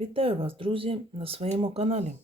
Вітаю вас, друзі, на своєму каналі.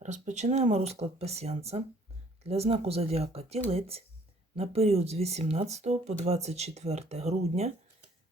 Розпочинаємо розклад пасіанса для знаку Зодіака Тілець на період з 18 по 24 грудня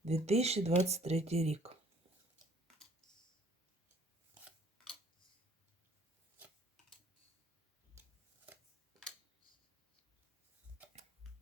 2023 рік.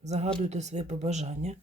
Загадуйте своє побажання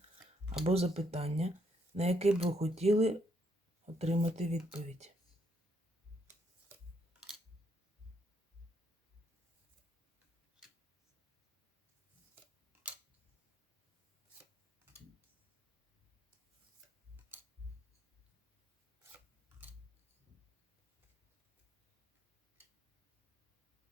або запитання, на яке б ви хотіли отримати відповідь.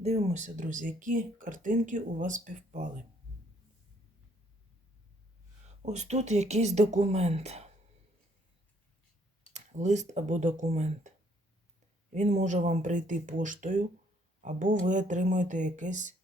Дивимося, друзі, які картинки у вас співпали. Ось тут якийсь документ. Лист або документ. Він може вам прийти поштою, або ви отримаєте якесь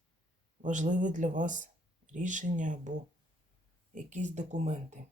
важливе для вас рішення або якісь документи.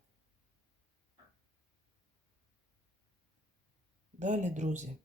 Далі, друзі,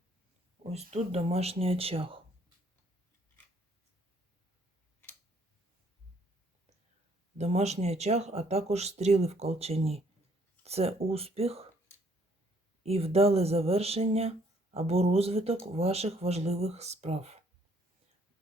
ось тут домашній очаг. Домашній очаг, а також стріли в колчані. Це успіх і вдале завершення або розвиток ваших важливих справ.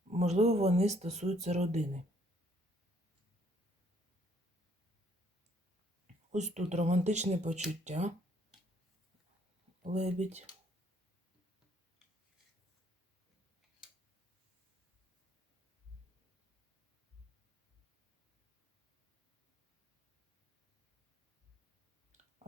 Можливо, вони стосуються родини. Ось тут романтичне почуття, лебідь.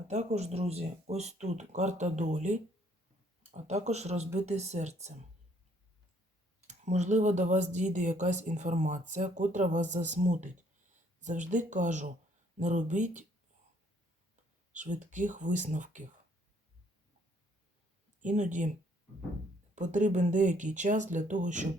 А також, друзі, ось тут карта долі, а також розбите серце. Можливо, до вас дійде якась інформація, котра вас засмутить. Завжди кажу, не робіть швидких висновків. Іноді потрібен деякий час для того, щоб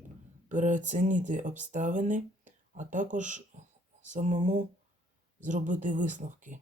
переоцінити обставини, а також самому зробити висновки.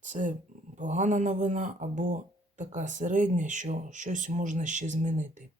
Це погана новина або така середня, що щось можна ще змінити.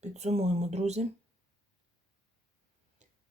Підсумуємо, друзі.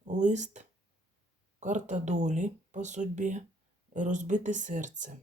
Лист, карта долі по судьбі, розбите серце.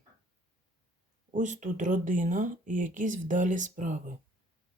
Ось тут родина і якісь вдалі справи,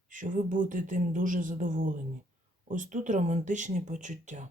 що ви будете тим дуже задоволені. Ось тут романтичні почуття.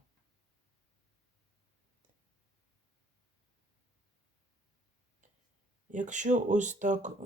Якщо ось так, е,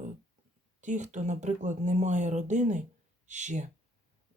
ті, хто, наприклад, не має родини ще,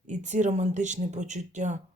і ці романтичні почуття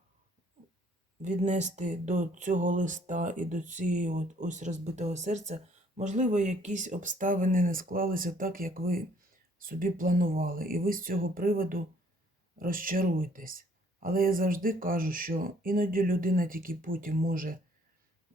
віднести до цього листа і до цієї от ось розбитого серця, можливо, якісь обставини не склалися так, як ви собі планували, і ви з цього приводу розчаруєтесь. Але я завжди кажу, що іноді людина тільки потім може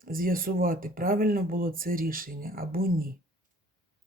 з'ясувати, правильно було це рішення або ні.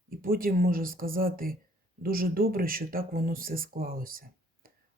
І потім може сказати дуже добре, що так воно все склалося.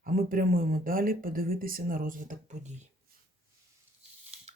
А ми прямуємо далі подивитися на розвиток подій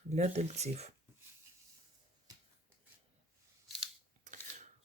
для тельців.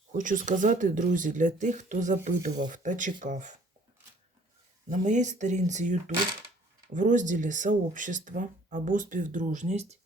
Хочу сказати, друзі, для тих, хто запитував та чекав. На моїй сторінці YouTube в розділі Сообщества або співдружність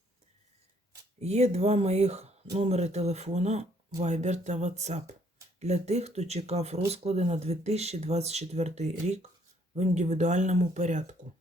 є два моїх номери телефона Viber та WhatsApp для тих, хто чекав розклади на 2024 рік в індивідуальному порядку.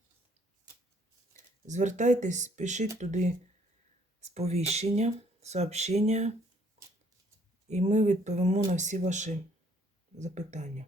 Звертайтесь, пишіть туди сповіщення, сообщення, і ми відповімо на всі ваші запитання.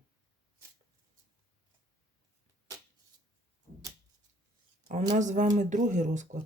А у нас з вами другий розклад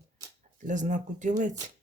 для знаку тілець.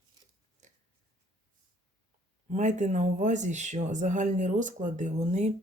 Майте на увазі, що загальні розклади вони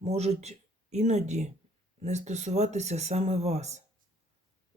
можуть іноді не стосуватися саме вас.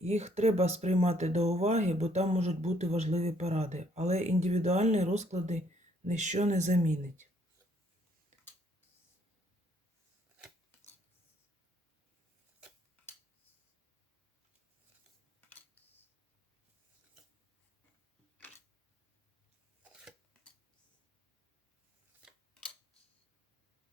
Їх треба сприймати до уваги, бо там можуть бути важливі поради, але індивідуальні розклади ніщо не замінить.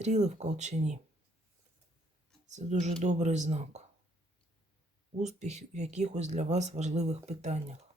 Стріли в колчині. Це дуже добрий знак. Успіх в якихось для вас важливих питаннях.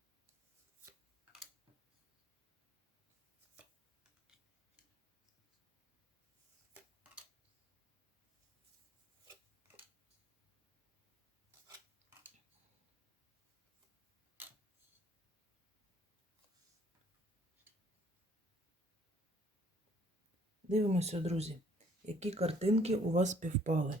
Дивимося, друзі, які картинки у вас співпали.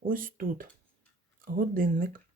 Ось тут годинник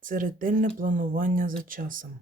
це ретельне планування за часом,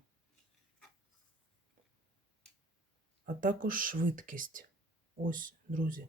а також швидкість. Ось, друзі.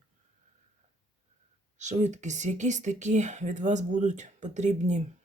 Швидкість. Якісь такі від вас будуть потрібні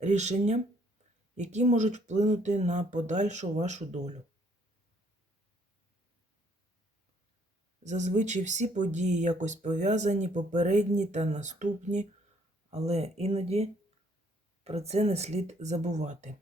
рішення, які можуть вплинути на подальшу вашу долю. Зазвичай всі події якось пов'язані, попередні та наступні, але іноді про це не слід забувати.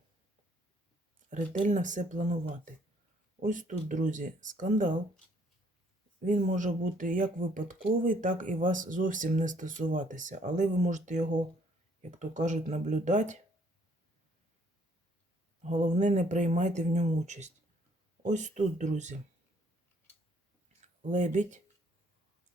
Ретельно все планувати. Ось тут, друзі, скандал. Він може бути як випадковий, так і вас зовсім не стосуватися, але ви можете його, як то кажуть, наблюдати. Головне, не приймайте в ньому участь. Ось тут, друзі. Лебідь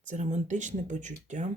це романтичне почуття.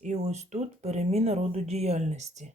І ось тут переміна роду діяльності.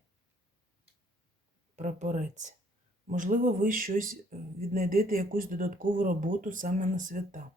Прапорець. Можливо, ви щось е, віднайдете якусь додаткову роботу саме на свята.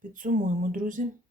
Підсумуємо, друзі.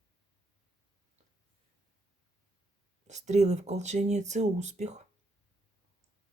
Стріли в колчані це успіх.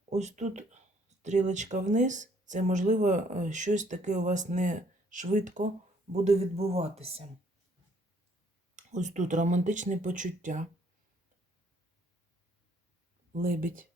Ось тут стрілочка вниз. Це, можливо, е, щось таке у вас не швидко буде відбуватися. Ось тут романтичне почуття. Лебідь.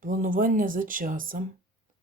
Планування за часом,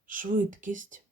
швидкість,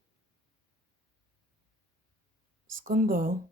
скандал,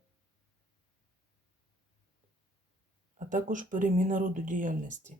а також переміна роду діяльності.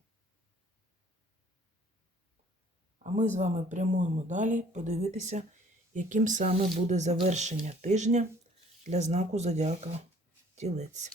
А ми з вами прямуємо далі подивитися, яким саме буде завершення тижня для знаку Зодіака Тілець.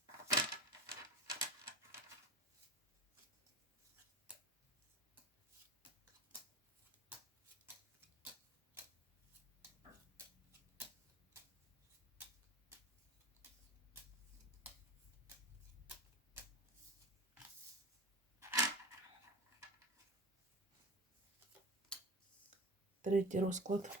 Третій розклад.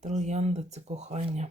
Троянда це кохання.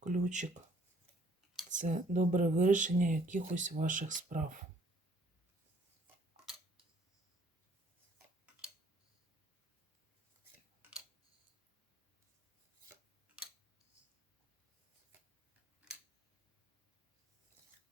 Ключик це добре вирішення якихось ваших справ.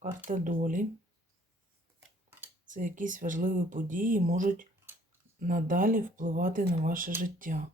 Карта долі. Це якісь важливі події можуть надалі впливати на ваше життя.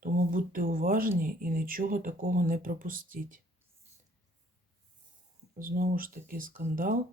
Тому будьте уважні і нічого такого не пропустіть. Знову ж таки скандал.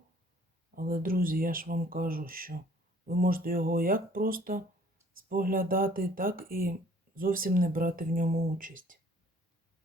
Але, друзі, я ж вам кажу, що ви можете його як просто споглядати, так і зовсім не брати в ньому участь.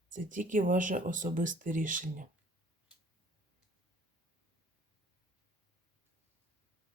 Це тільки ваше особисте рішення.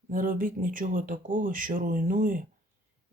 Не робіть нічого такого, що руйнує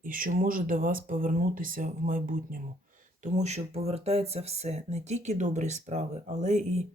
і що може до вас повернутися в майбутньому. Тому що повертається все, не тільки добрі справи, але і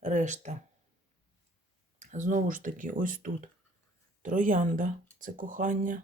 решта. Знову ж таки, ось тут троянда це кохання.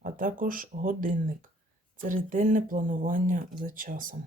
А також годинник. Це ретельне планування за часом.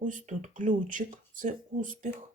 Ось тут ключик це успіх.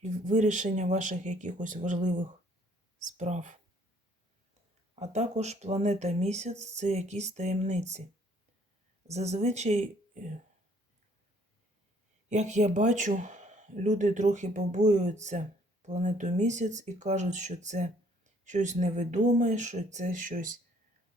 і вирішення ваших якихось важливих справ. А також планета місяць це якісь таємниці. Зазвичай, е, як я бачу, люди трохи побоюються планету місяць і кажуть, що це щось невідоме, що це щось,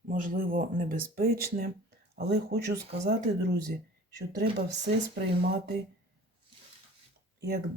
можливо, небезпечне. Але хочу сказати, друзі, що треба все сприймати як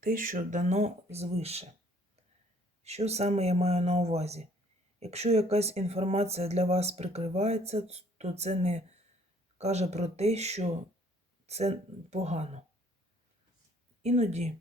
те, що дано звише. Що саме я маю на увазі? Якщо якась інформація для вас прикривається, то це не каже про те, що це погано. Іноді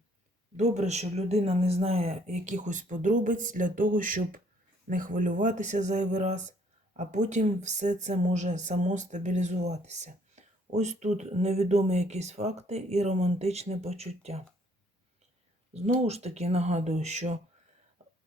добре, що людина не знає якихось подробиць для того, щоб не хвилюватися зайвий раз, а потім все це може само стабілізуватися. Ось тут невідомі якісь факти і романтичне почуття. Знову ж таки нагадую, що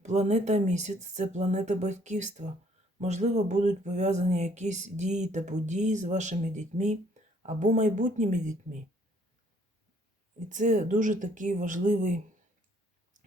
планета місяць це планета батьківства. Можливо, будуть пов'язані якісь дії та події з вашими дітьми або майбутніми дітьми. І це дуже такий важливий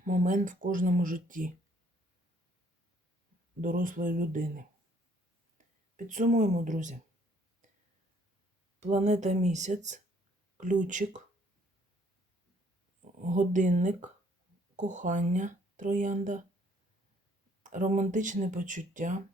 момент в кожному житті дорослої людини. Підсумуємо, друзі. Планета місяць, ключик, годинник, кохання, троянда, романтичне почуття,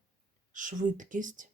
швидкість.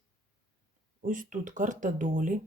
Ось тут карта долі,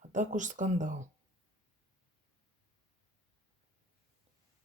а також скандал.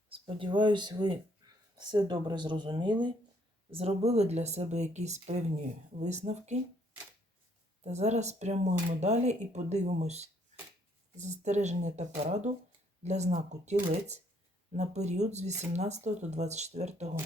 Сподіваюсь, ви все добре зрозуміли, зробили для себе якісь певні висновки. Та зараз спрямуємо далі і подивимось застереження та пораду для знаку тілець на період з 18 до 24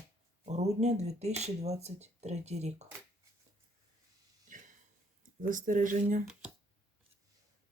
грудня 2023 рік. Застереження,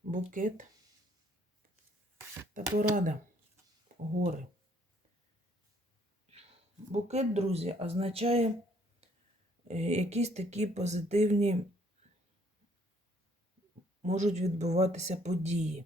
букет та порада гори. Букет, друзі, означає е, якісь такі позитивні можуть відбуватися події.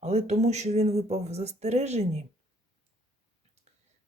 Але тому, що він випав в застереженні,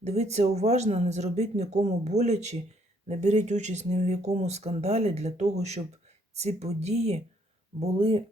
дивіться уважно, не зробіть нікому боляче, не беріть участь ні в якому скандалі для того, щоб ці події були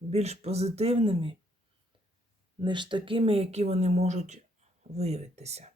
більш позитивними, ніж такими, які вони можуть виявитися.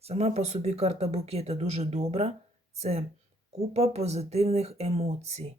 Сама по собі карта букета дуже добра. Це купа позитивних емоцій.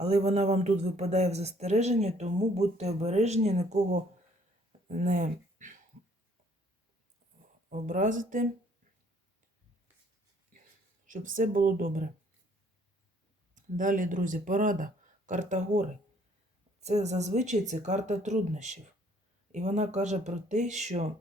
Але вона вам тут випадає в застереження, тому будьте обережні, нікого не образити, щоб все було добре. Далі, друзі, порада. Карта гори. Це зазвичай це карта труднощів. І вона каже про те, що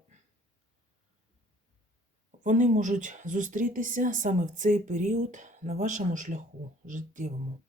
вони можуть зустрітися саме в цей період на вашому шляху життєвому.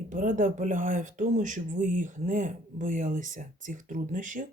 І порада полягає в тому, щоб ви їх не боялися, цих труднощів,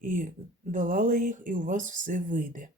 і долали їх, і у вас все вийде.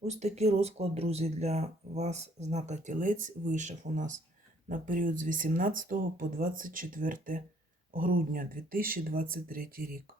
Ось такий розклад, друзі, для вас знака тілець вийшов у нас на період з 18 по 24 грудня 2023 рік.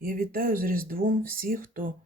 Я вітаю з Різдвом всіх, хто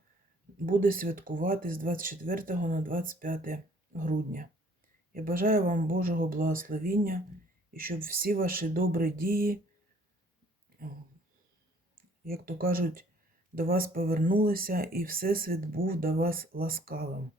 буде святкувати з 24 на 25 грудня. Я бажаю вам Божого благословіння і щоб всі ваші добрі дії, як то кажуть, до вас повернулися і Всесвіт був до вас ласкавим.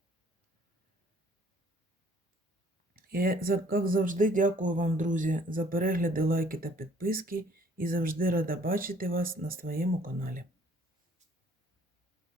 Я, як завжди, дякую вам, друзі, за перегляди, лайки та підписки і завжди рада бачити вас на своєму каналі.